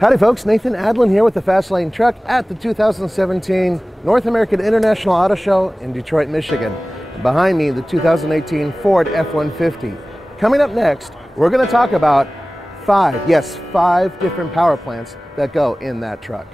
Howdy folks, Nathan Adlen here with the Fastlane truck at the 2017 North American International Auto Show in Detroit, Michigan. Behind me, the 2018 Ford F-150. Coming up next, we're going to talk about five, yes, five different power plants that go in that truck.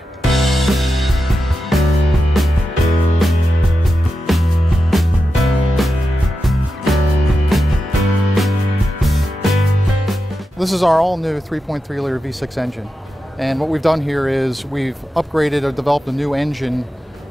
This is our all-new 3.3 liter V6 engine. And what we've done here is we've upgraded or developed a new engine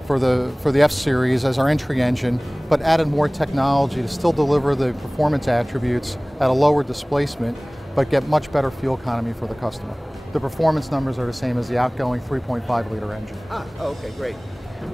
for the, for the F-Series as our entry engine, but added more technology to still deliver the performance attributes at a lower displacement, but get much better fuel economy for the customer. The performance numbers are the same as the outgoing 3.5 liter engine. Ah, okay, great.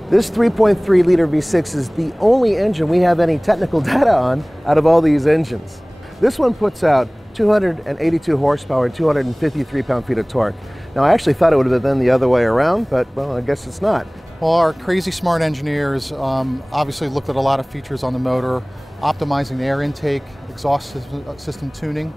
This 3.3 liter V6 is the only engine we have any technical data on out of all these engines. This one puts out 282 horsepower and 253 pound-feet of torque. Now, I actually thought it would have been the other way around, but well, I guess it's not. Well, our crazy smart engineers um, obviously looked at a lot of features on the motor, optimizing the air intake, exhaust system, system tuning,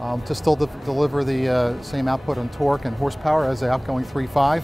um, to still de deliver the uh, same output on torque and horsepower as the outgoing 3.5.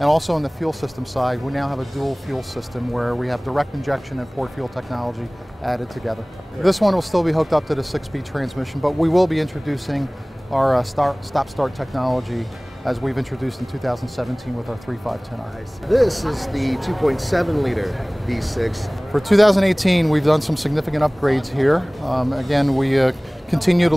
And also on the fuel system side, we now have a dual fuel system where we have direct injection and port fuel technology added together. This one will still be hooked up to the six-speed transmission, but we will be introducing our uh, stop-start technology as we've introduced in 2017 with our 3510R. This is the 2.7 liter V6. For 2018, we've done some significant upgrades here. Um, again, we uh, continue to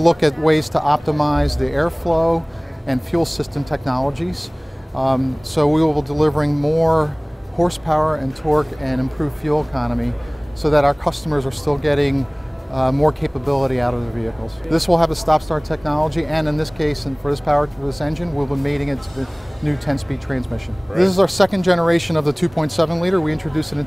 look at ways to optimize the airflow and fuel system technologies. Um, so we will be delivering more horsepower and torque and improved fuel economy so that our customers are still getting uh, more capability out of the vehicles. This will have a stop-start technology, and in this case, and for this power, for this engine, we'll be mating it to the new 10-speed transmission. Right. This is our second generation of the 2.7 liter. We introduced it in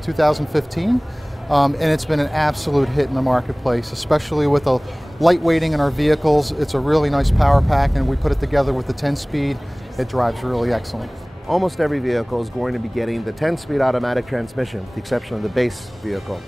2015, um, and it's been an absolute hit in the marketplace, especially with the lightweighting in our vehicles. It's a really nice power pack, and we put it together with the 10-speed. It drives really excellent. Almost every vehicle is going to be getting the 10-speed automatic transmission, with the exception of the base vehicle.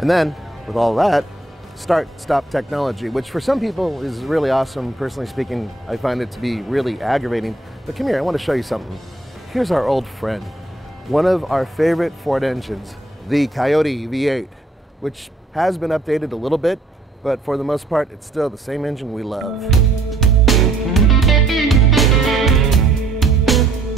And then, with all that, start stop technology, which for some people is really awesome. Personally speaking, I find it to be really aggravating. But come here, I want to show you something. Here's our old friend, one of our favorite Ford engines, the Coyote V8, which has been updated a little bit, but for the most part, it's still the same engine we love.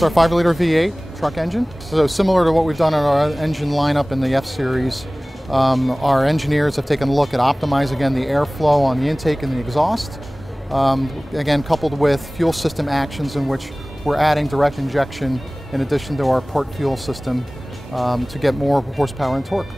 It's our 5 liter V8 truck engine. So similar to what we've done in our engine lineup in the F-Series, um, our engineers have taken a look at optimizing again the airflow on the intake and the exhaust. Um, again, coupled with fuel system actions in which we're adding direct injection in addition to our port fuel system um, to get more horsepower and torque.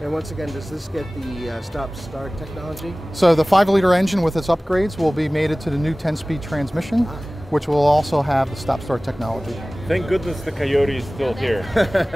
And once again, does this get the uh, stop-start technology? So the 5-liter engine with its upgrades will be mated to the new 10-speed transmission. Ah which will also have the stop-start technology. Thank goodness the Coyote is still here.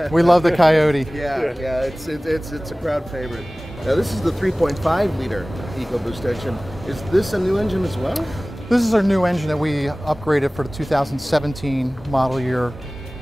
we love the Coyote. Yeah, yeah, it's, it's, it's a crowd favorite. Now this is the 3.5 liter EcoBoost engine. Is this a new engine as well? This is our new engine that we upgraded for the 2017 model year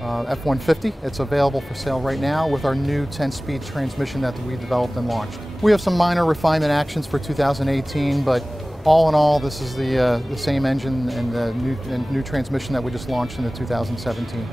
uh, F-150. It's available for sale right now with our new 10-speed transmission that we developed and launched. We have some minor refinement actions for 2018, but all in all, this is the, uh, the same engine and the new, and new transmission that we just launched in the 2017.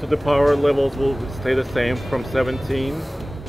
So the power levels will stay the same from 17?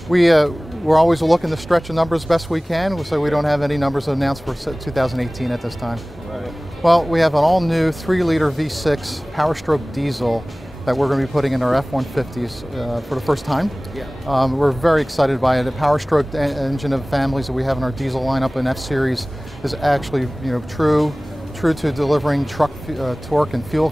We, uh, we're always looking to stretch the numbers best we can, so we don't have any numbers announced for 2018 at this time. Right. Well, we have an all-new 3-liter V6 Powerstroke diesel that we're going to be putting in our F-150s uh, for the first time. Yeah. Um, we're very excited by it. The Powerstroke engine of families that we have in our diesel lineup in F-Series is actually you know true, true to delivering truck uh, torque and fuel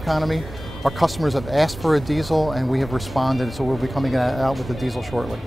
economy. Our customers have asked for a diesel and we have responded, so we'll be coming out with the diesel shortly.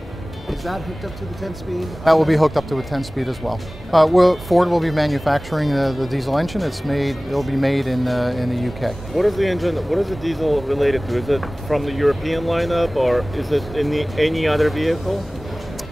Is that hooked up to the 10-speed? That will be hooked up to a 10-speed as well. Uh, we'll, Ford will be manufacturing the, the, diesel engine. It's made. It'll be made in uh, in the UK. What is the engine? What is the diesel related to? Is it from the European lineup, or is it in the, any other vehicle?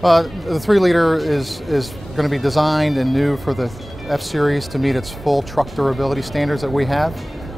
Uh, the three-liter is is going to be designed and new for the F-Series to meet its full truck durability standards that we have.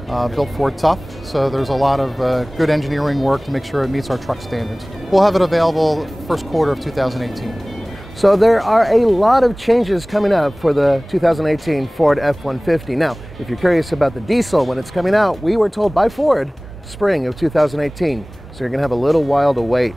Uh, built Ford Tough, so there's a lot of uh, good engineering work to make sure it meets our truck standards. We'll have it available first quarter of 2018. So there are a lot of changes coming up for the 2018 Ford F-150. Now, if you're curious about the diesel when it's coming out, we were told by Ford spring of 2018. So you're gonna have a little while to wait.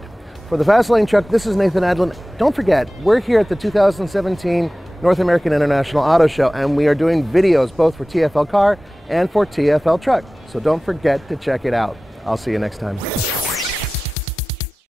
For the Fast Lane truck, this is Nathan Adlen. Don't forget, we're here at the 2017 North American International Auto Show and we are doing videos both for TFL Car and for TFL Truck. So don't forget to check it out. I'll see you next time.